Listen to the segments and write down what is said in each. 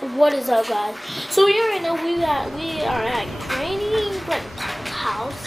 What is up, guys? So you already know we got we are at Granny Brent's house.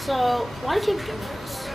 So why do you keep doing this?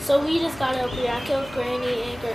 So we just got up here. I killed Granny and Gr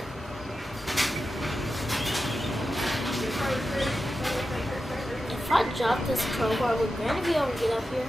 If I drop this crowbar, would Granny be able to get up here?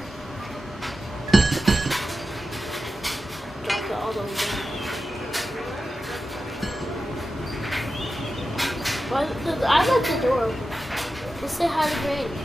Drop it all the way down. Why, I left the door open. Let's say hi to Granny.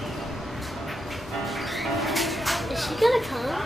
Is she gonna come?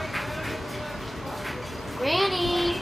Granny!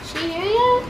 Is She here yet?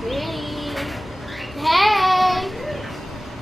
Granny! Hey!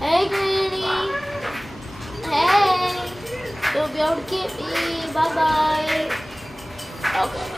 Hey, Granny! Hey! You'll be able to get me. Bye-bye. Okay.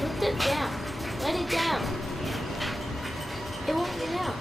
Put it down. Let it down. It won't get out.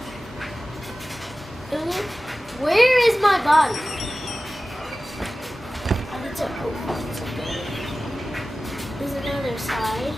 Where is my body? I need to open something. There's another side.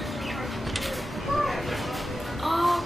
Oh,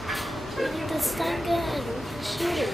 we need the stun gun. Shoot it.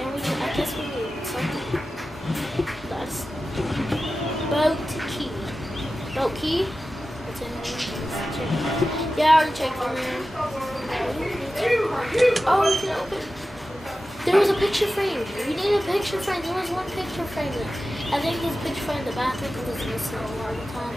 And we I guess we need something. That's boat key. Boat key? Yeah, I already checked on there. Oh, we can open. There was a picture frame. We need a picture frame. There was one picture frame there. I think this picture frame in the bathroom because it's missing a lot of the time.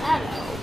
I don't know.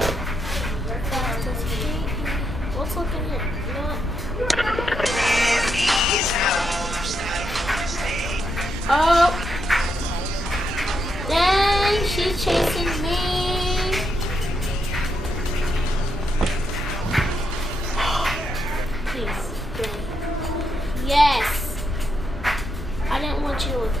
I didn't want you.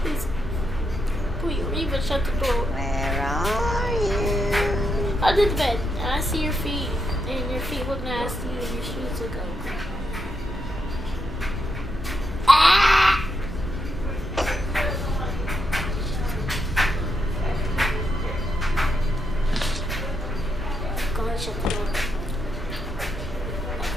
Please. Please. Please, even shut the door. Where are you? Under the bed, and I see your feet, and your feet look nasty, and your shoes look ugly. Ah! Go ahead, shut the door. Okay.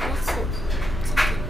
What's it? something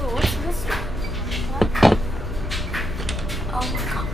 Oh, what's this one? What? Oh my god.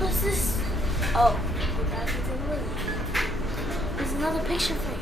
What's this? Oh. There's another picture frame.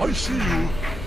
I see all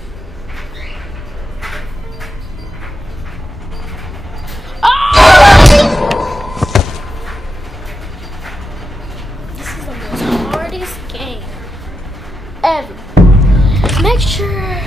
Make sure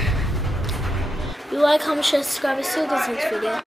you like, comment, share, subscribe, and see you in next video.